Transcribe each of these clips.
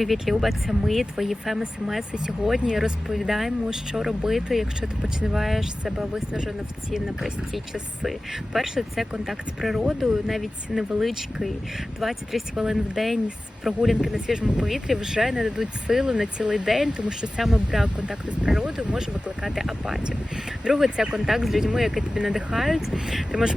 Привіт, Люба! Це ми, твої феми-смс. І сьогодні розповідаємо, що робити, якщо ти почуваєш себе виснажено в ці непрості часи. Перше, це контакт з природою, навіть невеличкий, 20-30 хвилин в день прогулянки на свіжому повітрі вже не дадуть сили на цілий день, тому що саме брак контакту з природою може викликати апатію. Друге, це контакт з людьми, які тобі надихають. Ти можеш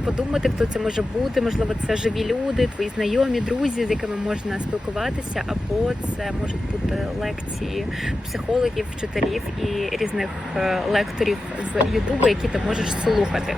подумати, хто це може бути. Можливо, це живі люди, твої знайомі, друзі, з якими можна спілкуватися, або це можуть бути лекції психологів, вчителів і різних е, лекторів з Ютубу, які ти можеш слухати.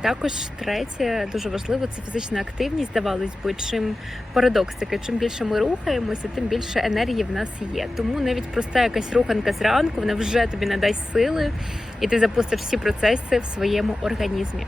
Також третє дуже важливо це фізична активність. Здавалось би, чим парадокс такий, чим більше ми рухаємося, тим більше енергії в нас є. Тому навіть проста якась руханка зранку вона вже тобі надасть сили, і ти запустиш всі процеси в своєму організмі.